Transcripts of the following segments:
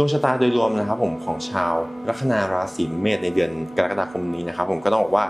ดวงชะตาโดยรวมนะครับผมของชาวลัคนาราศีเมษในเดือนกรกฎาคมนี้นะครับผมก็ต้องบอกว่า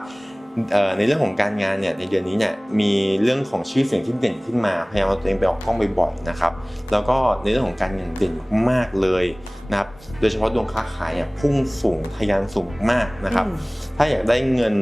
เอ่อในเรื่องของการงานเนี่ยในเดือนนี้เนี่ยมีเรื่องของชื่อเสียงที่เด่นขึ้นมาพยายามเอาตัวเองไปออกกล้องบ่อยๆนะครับแล้วก็ในเรื่องของการเงินเด่นมากๆเลยนะครับโดยเฉพาะดวงค้าขายเนี่ยพุ่งสูงทะยานสูงมากนะครับอืมถ้าอยากได้เงิน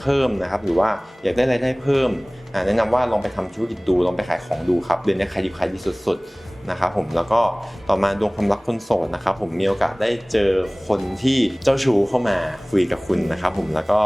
เพิ่มนะครับหรือว่าอยากได้รายได้เพิ่มอ่า แนะนำว่าลองไปทำธุรกิจดูลองไปขายของดูครับเดือนนี้ขายดีขายดีสุดๆนะครับผมแล้วก็ต่อมาดวงความรักคนโสดนะครับผมมีโอกาสได้เจอคนที่เจ้าชู้เข้ามาคุยกับคุณนะครับผมแล้วก็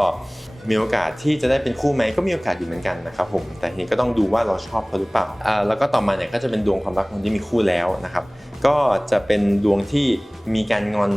มีโอกาสที่จะได้เป็นคู่ไหมก็มีโอกาสอยู่เหมือนกันนะครับผมแต่ทีนี้ก็ต้องดูว่าเราชอบเขาหรือเปล่าอ่าแล้วก็ต่อมาเนี่ยก็จะเป็นดวงความรักคนที่มีคู่แล้วนะครับ ก็จะเป็นดวงที่มีการงอน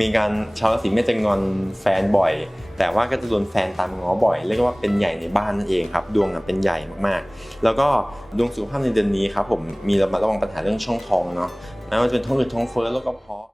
มีการชาวราศีเมษจะงอนแฟนบ่อย แต่ว่าก็จะโดนแฟนตามง้อบ่อย เรียกว่าเป็นใหญ่ในบ้านนั่นเองครับดวงเป็นใหญ่มากๆ แล้วก็ดวงสุขภาพในเดือนนี้ครับผมมีระมัดระวังปัญหาเรื่องช่องท้องเนาะไม่ว่าจะเป็นท้องอืดท้องเฟ้อแล้วก็เพาะ